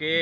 কে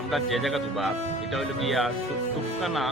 আমরা যে জায়গা দুবার এটা হলো গিয়া তুপকানা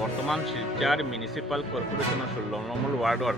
বর্তমান শিলচার মিউনিসিপাল কর্পোরেশনের ষোলো নম্বর ওয়ার্ডর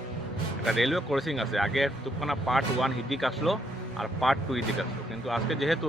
একটা রেলওয়ে ক্রসিং আছে। আগে তুপকানা পার্ট ওয়ান হিদিক আসলো, আর পার্ট টু হিদিক আসলো। কিন্তু আজকে যেহেতু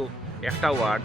একটা ওয়ার্ড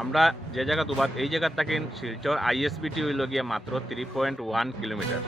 আমরা যে জায়গা দুবার এই জায়গা থাকেন শিলচর আইএসবিটি হইল গিয়া মাত্র থ্রি পয়েন্ট ওয়ান কিলোমিটার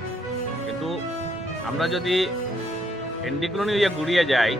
কিন্তু আমরা যদি এন্ডিকলনি হইয়া ঘুরিয়ে যাই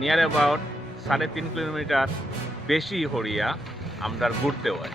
নিয়ার অ্যাবাউট সাড়ে তিন কিলোমিটার বেশি হরিয়া আমরা ঘুরতে হয়।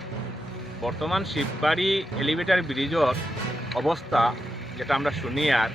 বর্তমান শিববাড়ি এলিভেটার ব্রিজের অবস্থা যেটা আমরা শুনি আর,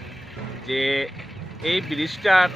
যে এই ব্রিজটার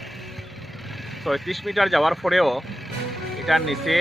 ছয়ত্রিশ মিটার যাওয়ার পরেও এটার নিচে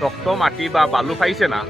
শক্ত মাটি বা বালু পাইছে না।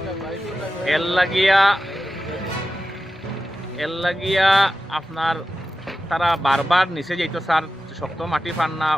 এর লাগিয়া এর লাগিয়া আপনার তারা বারবার নিচে যাইতো স্যার, শক্ত মাটি ফান না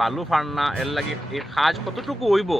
বালু ফান না এর লাগে এই কাজ কতটুকু হইব?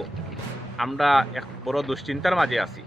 আমরা এক বড় দুশ্চিন্তার মাঝে আছি।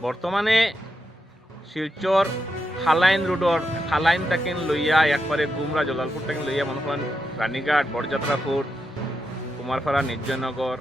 বর্তমানে শিলচর খালাইন রোডর খালাইন তাকিন লইয়া একবারে গুমরা জলালপুর তাকিন লইয়া মনে করেন রানীঘাট বরযাত্রাপুর কুমারপাড়া নির্জয়নগর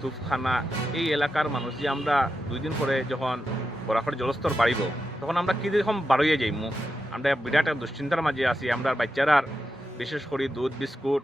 তুফখানা এই এলাকার মানুষ যে আমরা দুই দিন পরে যখন বরাফের জলস্তর বাড়িব, তখন আমরা কীরকম বাড়িয়ে যাইমু? আমরা বিরাট দুশ্চিন্তার মাঝে আছি। আমরা বাচ্চারার বিশেষ করে দুধ, বিস্কুট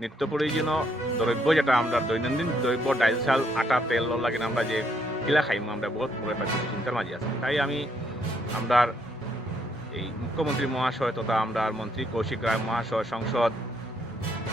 নিত্য প্রয়োজনীয় দ্রব্য যেটা আমরা দৈনন্দিন দ্রব্য, ডাইল, চাল, আটা, তেল লাগে আমরা যে কিলা খাইম, আমরা বহুত একটা দুশ্চিন্তার মাঝে আছি। তাই আমি আমরা এই মুখ্যমন্ত্রী মহাশয় তথা আমরা মন্ত্রী কৌশিক রায় মহাশয়, সংসদ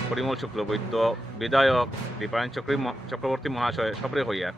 পরিমল শুক্লবৈদ্য, বিধায়ক দীপায়ন চক্রী চক্রবর্তী মহাশয় সবরে হইয়ার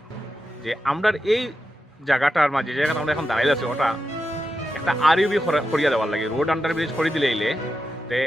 যে আমরা এই জায়গাটার মাঝে জায়গাটা আমরা এখন দাঁড়াই আছি, ওটা একটা আর ইউবি করিয়া দেওয়ার লাগে। রোড আন্ডার ব্রিজ করে দিলে তে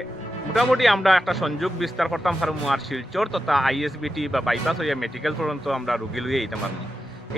মোটামুটি আমরা একটা সংযোগ বিস্তার করতাম আর আর শিলচর তথা আইএসবিটি বা বাইপাস হইয়া মেডিকেল পর্যন্ত আমরা রুগী লুয়ে যেতে পারব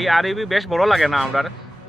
এই আর বেশ বড় লাগে না আমরা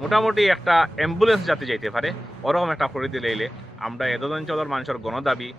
মোটামুটি একটা অ্যাম্বুলেন্স যাতে যাইতে পারে, ওরকম একটা করে দিলে এলে আমরা এদন অঞ্চলের মানুষের গণদাবি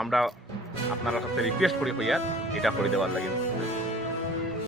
আমরা আপনার কাছে রিকোয়েস্ট করি হইয়া এটা করে দেওয়ার লাগে।